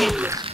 Genius!